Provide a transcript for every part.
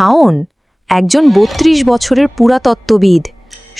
শাওন একজন বত্রিশ বছরের পুরাতত্ত্ববিদ।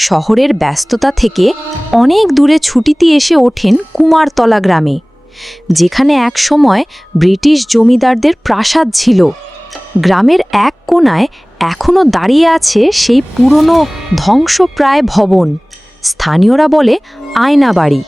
শহরের ব্যস্ততা থেকে অনেক দূরে ছুটিতে এসে ওঠেন কুমারতলা গ্রামে, যেখানে এক সময় ব্রিটিশ জমিদারদের প্রাসাদ ছিল। গ্রামের এক কোণায় এখনও দাঁড়িয়ে আছে সেই পুরনো ধ্বংসপ্রায় ভবন, স্থানীয়রা বলে আয়না বাড়ি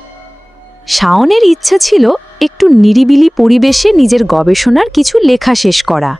শাওনের ইচ্ছে ছিল একটু নিরিবিলি পরিবেশে নিজের গবেষণার কিছু লেখা শেষ করা।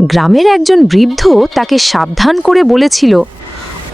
গ্রামের একজন বৃদ্ধ তাকে সাবধান করে বলেছিল,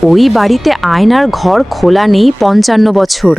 ওই বাড়িতে আয়নার ঘর খোলা নেই পঞ্চান্ন বছর।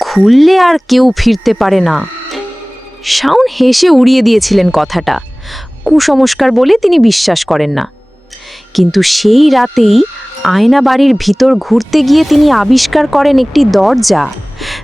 খুললে আর কেউ ফিরতে পারে না। শাওন হেসে উড়িয়ে দিয়েছিলেন কথাটা। কুসংস্কার বলে তিনি বিশ্বাস করেন না। কিন্তু সেই রাতেই আয়না বাড়ির ভিতর ঘুরতে গিয়ে তিনি আবিষ্কার করেন একটি দরজা,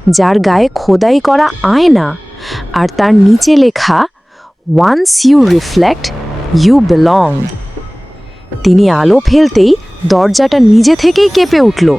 যার গায়ে খোদাই করা আয়না, আর তার নিচে লেখা, once you reflect you belong. তিনি আলো ফেলতেই দরজাটা নিজে থেকেই কেঁপে উঠল।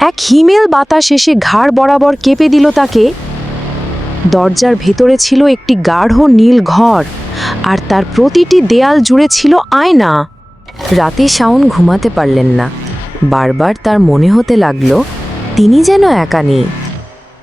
এক হিমেল বাতাস এসে ঘাড় বরাবর কেঁপে দিল তাকে। দরজার ভেতরে ছিল একটি গাঢ় নীল ঘর, আর তার প্রতিটি দেয়াল জুড়ে ছিল আয়না। রাতে শাওন ঘুমাতে পারলেন না। বারবার তার মনে হতে লাগল, তিনি যেন একা নেই।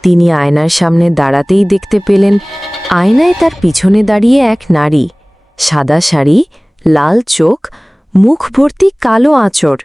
তিনি আয়নার সামনে দাঁড়াতেই দেখতে পেলেন, আয়নায় তার পিছনে দাঁড়িয়ে এক নারী। সাদা শাড়ি, লাল চোখ, মুখ ভর্তি কালো আঁচড়।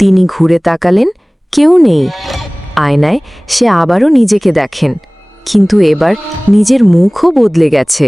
তিনি ঘুরে তাকালেন, কেউ নেই। আয়নায় সে আবারও নিজেকে দেখেন, কিন্তু এবার নিজের মুখও বদলে গেছে।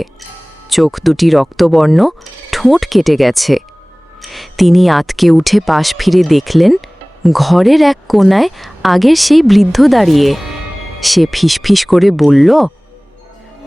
চোখ দুটি রক্তবর্ণ, ঠোঁট কেটে গেছে। তিনি আতকে উঠে পাশ ফিরে দেখলেন, ঘরের এক কোণায় আগের সেই বৃদ্ধ দাঁড়িয়ে। সে ফিসফিস করে বলল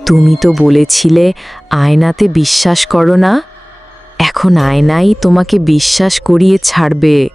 তুমি তো বলেছিলে আয়নাতে বিশ্বাস করো না। এখন আয়নাই তোমাকে বিশ্বাস করিয়ে ছাড়বে।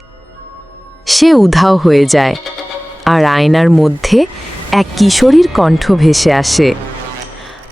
সে উধাও হয়ে যায় আর আয়নার মধ্যে এক কিশোরীর কণ্ঠ ভেসে আসে।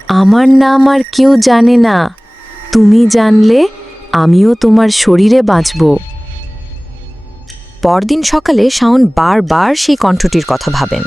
আমার নাম আর কেউ জানে না। তুমি জানলে আমিও তোমার শরীরে বাঁচব। পরদিন সকালে শাওন বারবার সেই কণ্ঠটির কথা ভাবেন।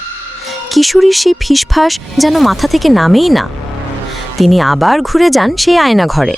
কিশোরীর সেই ফিসফাস যেন মাথা থেকে নামেই না। তিনি আবার ঘুরে যান সেই আয়না ঘরে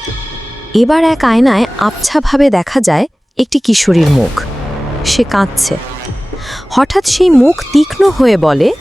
এবার এক আয়নায় আবছাভাবে দেখা যায় একটি কিশোরীর মুখ। সে কাঁদছে। হঠাৎ সেই মুখ তীক্ষ্ণ হয়ে বলে,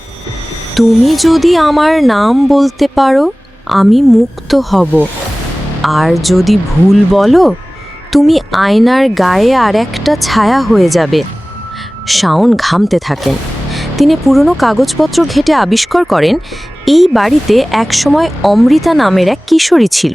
তুমি যদি আমার নাম বলতে পারো, আমি মুক্ত হব। আর যদি ভুল বলো, তুমি আয়নার গায়ে আর একটা ছায়া হয়ে যাবে। শাওন ঘামতে থাকেন। তিনি পুরনো কাগজপত্র ঘেটে আবিষ্কার করেন, এই বাড়িতে একসময় অমৃতা নামের এক কিশোরী ছিল।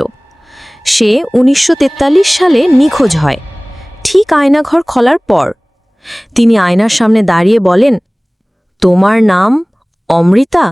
সে উনিশশো তেতাল্লিশ সালে নিখোঁজ হয়। ঠিক আয়নাঘর খোলার পর তিনি আয়নার সামনে দাঁড়িয়ে বলেন, তোমার নাম অমৃতা?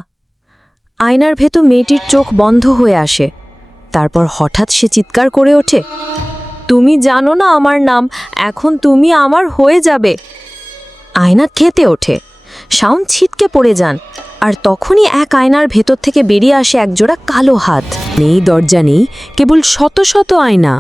আয়নার ভেতর মেয়েটির চোখ বন্ধ হয়ে আসে। তারপর হঠাৎ সে চিৎকার করে ওঠে, তুমি জানো না আমার নাম, এখন তুমি আমার হয়ে যাবে। আয়না খেতে ওঠে। শাউন ছিটকে পড়ে যান, আর তখনই এক আয়নার ভেতর থেকে বেরিয়ে আসে একজোড়া কালো হাত। নেই দরজা নেই, কেবল শত শত আয়না।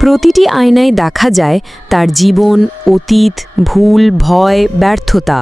প্রতিটি আয়নায় দেখা যায় তার জীবন, অতীত, ভুল, ভয়, ব্যর্থতা।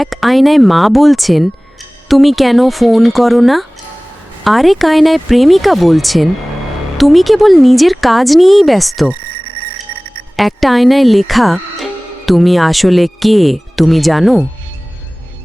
এক আয়নায় মা বলছেন, তুমি কেন ফোন করো না? আরেক আয়নায় প্রেমিকা বলছেন, তুমি কেবল নিজের কাজ নিয়েই ব্যস্ত। একটা আয়নায় লেখা তুমি আসলে কে, তুমি জানো?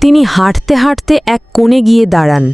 তিনি হাঁটতে হাঁটতে এক কোণে গিয়ে দাঁড়ান।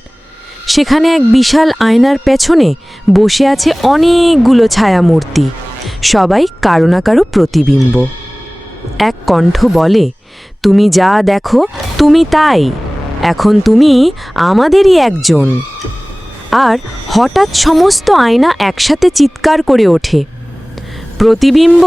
সেখানে এক বিশাল আয়নার পেছনে বসে আছে অনেকগুলো ছায়ামূর্তি। সবাই কারও না কারও প্রতিবিম্ব। এক কণ্ঠ বলে, তুমি যা দেখো, তুমি তাই। এখন তুমি আমাদেরই একজন। আর হঠাৎ সমস্ত আয়না একসাথে চিৎকার করে ওঠে। প্রতিবিম্ব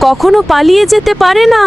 কখনো পালিয়ে যেতে পারে না।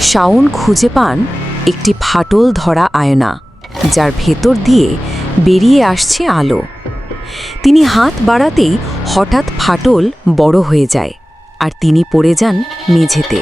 শাওন খুঁজে পান একটি ফাটল ধরা আয়না, যার ভেতর দিয়ে বেরিয়ে আসছে আলো। তিনি হাত বাড়াতেই হঠাৎ ফাটল বড় হয়ে যায় আর তিনি পড়ে যান মেঝেতে।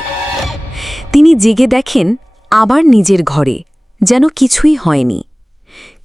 তিনি জেগে দেখেন আবার নিজের ঘরে যেন কিছুই হয়নি,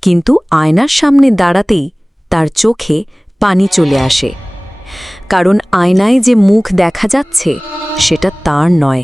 কিন্তু আয়নার সামনে দাঁড়াতেই তার চোখে পানি চলে আসে। কারণ আয়নায় যে মুখ দেখা যাচ্ছে, সেটা তার নয়।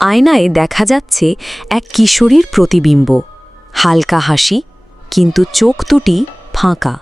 আয়নায় দেখা যাচ্ছে এক কিশোরীর প্রতিবিম্ব। হালকা হাসি, কিন্তু চোখ দুটি ফাঁকা।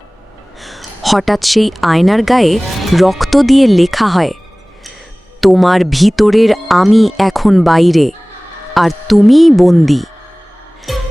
হঠাৎ সেই আয়নার গায়ে রক্ত দিয়ে লেখা হয়, তোমার ভিতরের আমি এখন বাইরে, আর তুমিই বন্দি।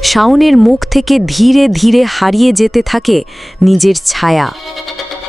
শাওনের মুখ থেকে ধীরে ধীরে হারিয়ে যেতে থাকে নিজের ছায়া।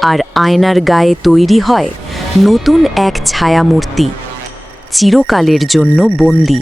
আর আয়নার গায়ে তৈরি হয় নতুন এক ছায়ামূর্তি, চিরকালের জন্য বন্দি।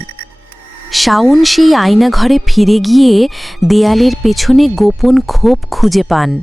শাওন সেই আয়নাঘরে ফিরে গিয়ে দেয়ালের পেছনে গোপন খোপ খুঁজে পান।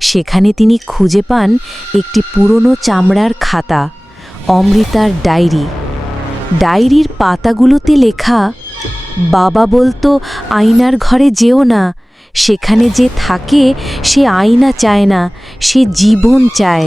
সেখানে তিনি খুঁজে পান একটি পুরনো চামড়ার খাতা, অমৃতার ডায়েরি। ডায়েরির পাতাগুলোতে লেখা, বাবা বলতো আয়নার ঘরে যেও না সেখানে যে থাকে, সে আয়না চায় না, সে জীবন চায়।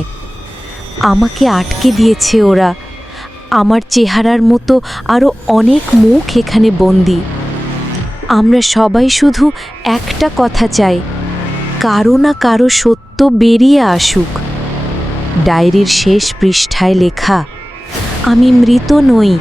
আমাকে আটকে দিয়েছে ওরা। আমার চেহারার মতো আরও অনেক মুখ এখানে বন্দি। আমরা সবাই শুধু একটা কথা চাই, কারও না কারও সত্য বেরিয়ে আসুক। ডায়েরির শেষ পৃষ্ঠায় লেখা, আমি মৃত নই,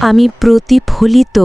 আমি প্রতিফলিত।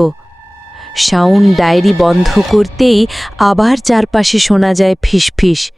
শাউন ডায়েরি বন্ধ করতেই আবার চারপাশে শোনা যায় ফিসফিস।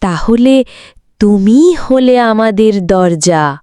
তাহলে তুমি হলে আমাদের দরজা।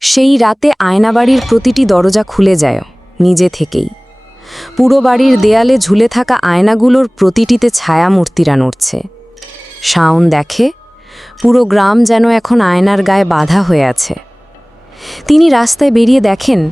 সেই রাতে আয়নাবাড়ির প্রতিটি দরজা খুলে যায় নিজে থেকেই। পুরো বাড়ির দেয়ালে ঝুলে থাকা আয়নাগুলোর প্রতিটিতে ছায়া মূর্তিরা নড়ছে শাওন দেখে, পুরো গ্রাম যেন এখন আয়নার গায়ে বাধা হয়ে আছে। তিনি রাস্তায় বেরিয়ে দেখেন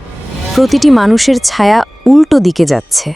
প্রতিটি মানুষের ছায়া উল্টো দিকে যাচ্ছে।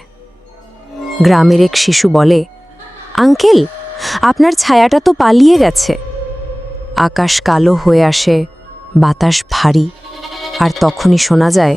গ্রামের এক শিশু বলে, আঙ্কেল, আপনার ছায়াটা তো পালিয়ে গেছে। আকাশ কালো হয়ে আসে, বাতাস ভারী। আর তখনই শোনা যায়,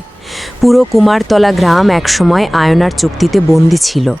পুরো কুমারতলা গ্রাম একসময় আয়নার চুক্তিতে বন্দি ছিল।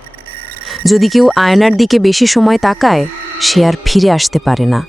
যদি কেউ আয়নার দিকে বেশি সময় তাকায়, সে আর ফিরে আসতে পারে না।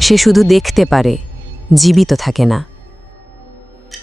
সে শুধু দেখতে পারে, জীবিত থাকে না।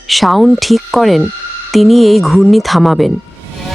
শাউন ঠিক করেন তিনি এই ঘূর্ণি থামাবেন।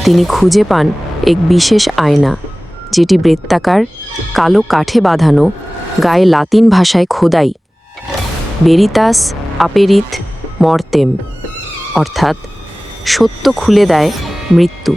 তিনি খুঁজে পান এক বিশেষ আয়না, যেটি বৃত্তাকার, কালো কাঠে বাঁধানো, গায়ে লাতিন ভাষায় খোদাই। বেরিতাস আপেরিত মর্তেম, অর্থাৎ সত্য খুলে দেয় মৃত্যু।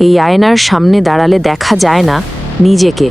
এই আয়নার সামনে দাঁড়ালে দেখা যায় না নিজেকে,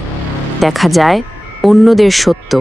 দেখা যায় অন্যদের সত্য।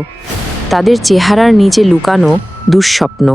তাদের চেহারার নিচে লুকানো দুঃস্বপ্ন।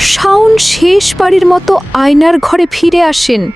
শাওন শেষবারের মতো আয়নার ঘরে ফিরে আসেন।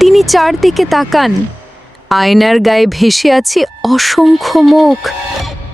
তিনি চারদিকে তাকান। আয়নার গায়ে ভেসে আছে অসংখ্য মুখ।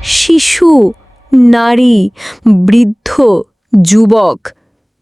শিশু, নারী, বৃদ্ধ, যুবক,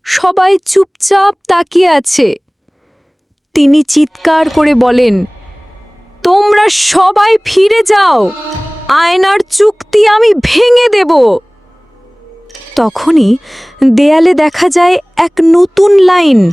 সবাই চুপচাপ তাকিয়ে আছে। তিনি চিৎকার করে বলেন, তোমরা সবাই ফিরে যাও। আয়নার চুক্তি আমি ভেঙে দেব। তখনই দেয়ালে দেখা যায় এক নতুন লাইন।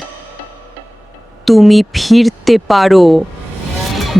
তুমি ফিরতে পারো।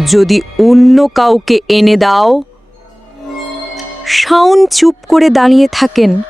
যদি অন্য কাউকে এনে দাও। শাউন চুপ করে দাঁড়িয়ে থাকেন।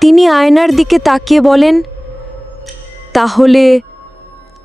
তিনি আয়নার দিকে তাকিয়ে বলেন, তাহলে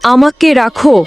আমাকে রাখো,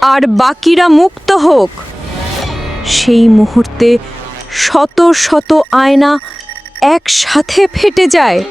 আর বাকিরা মুক্ত হোক। সেই মুহূর্তে শত শত আয়না একসাথে ফেটে যায়।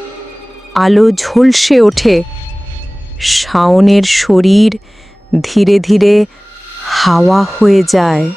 আলো ঝলসে ওঠে। শাওনের শরীর ধীরে ধীরে হাওয়া হয়ে যায়।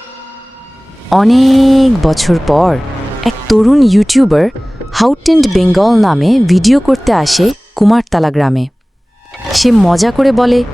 অনেক বছর পর এক তরুণ ইউটিউবার হাউটেন্ড বেঙ্গল নামে ভিডিও করতে আসে কুমারতালা গ্রামে। সে মজা করে বলে,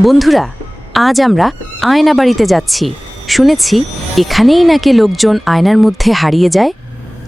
বন্ধুরা, আজ আমরা আয়না বাড়িতে যাচ্ছি। শুনেছি এখানেই নাকি লোকজন আয়নার মধ্যে হারিয়ে যায়।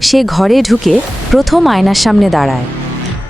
সে ঘরে ঢুকে প্রথম আয়নার সামনে দাঁড়ায়।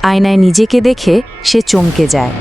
আয়নায় নিজেকে দেখে সে চমকে যায়।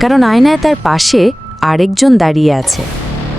কারণ আয়নায় তার পাশে আরেকজন দাঁড়িয়ে আছে।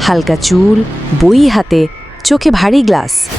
হালকা চুল, বই হাতে, চোখে ভারী গ্লাস।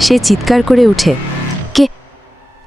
সে চিৎকার করে উঠে, কে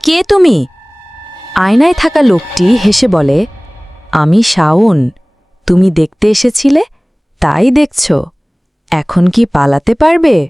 কে তুমি? আয়নায় থাকা লোকটি হেসে বলে, আমি শাওন। তুমি দেখতে এসেছিলে? তাই দেখছ। এখন কি পালাতে পারবে?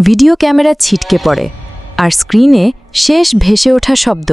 ভিডিও ক্যামেরা ছিটকে পড়ে। আর স্ক্রিনে শেষ ভেসে ওঠা শব্দ,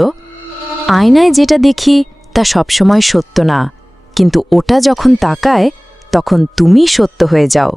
আয়নায় যেটা দেখি তা সবসময় সত্য না। কিন্তু ওটা যখন তাকায়, তখন তুমি সত্য হয়ে যাও।